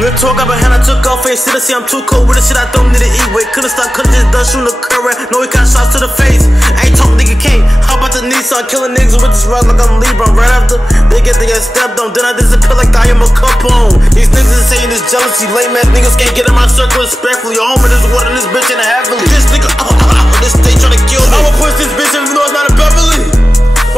Real talk, got behind, I took off, ain't sit see I'm too cold with the shit I don't need to eat with. Couldn't stop, could've just done the current. No, he got shots to the face. Ain't talk, nigga can't. How about the Nissan killing niggas with this rock like I'm Libra? Right after they get they get stepped on, then I disappear like I am a Capone. These niggas is saying this jealousy, lame ass niggas can't get in my circle respectfully. Your homie is water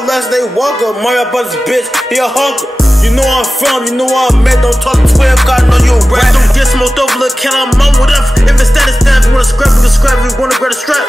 last name Walker? Mario Brothers bitch, he a hawker. You know I'm from, you know I'm met, don't talk 12, God know you a rat. Don't get smoked over, look, can I mum with F? If it's that status staff, you wanna scrap, we can scrap, if you wanna grab a strap.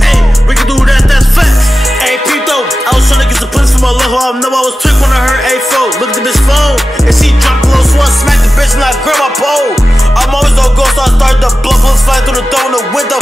Hey, we can do that, that's facts. Hey, Pete though, I was trying to get some pussy for my love, I know I was tricked when I heard A4. Look at bitch phone, and she dropped a little swat, smack the bitch, and I grab my pole. I'm always on go, so I start the blood, flying through the door in the window,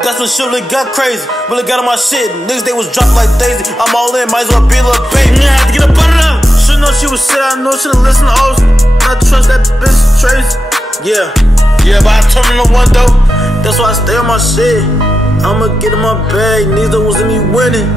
That's when shit really got crazy. Really got on my shit. Niggas, they was dropped like Daisy. I'm all in, might as well be a little baby. Yeah, I had to get up out of. Should know she was shit, I know should've listened to O's. I trust that bitch Tracy. Yeah, yeah, but I turn on the one though. That's why I stay on my shit. I'ma get in my bag. Neither was me winning.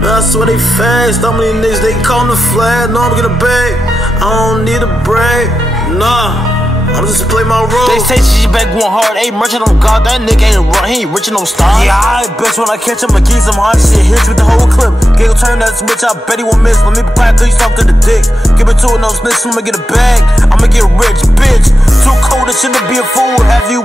Man, I swear they fast. How many niggas they callin' the flag? No, I'm get a bag. I don't need a brag. Nah. I'm just play my role. They say she back going hard, ain't merchant on God, that nigga ain't run, he ain't rich no star. Yeah, I bitch when I catch him, I give some hard shit, hit with the whole clip. Giggle turn that switch, I bet he won't miss. Let me back you talk to the dick. Give it to her, no snitch, I'ma get a bag. I'ma get rich, bitch. Too cold, shit to be a fool. Have you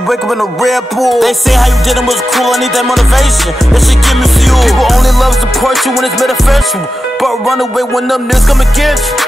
wake up in a red pool? They say how you did it was cool, I need that motivation. That shit give me fuel. People only love support you when it's beneficial. But run away when them niggas come against you.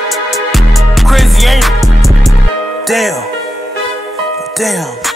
Crazy ain't it? Damn. Damn.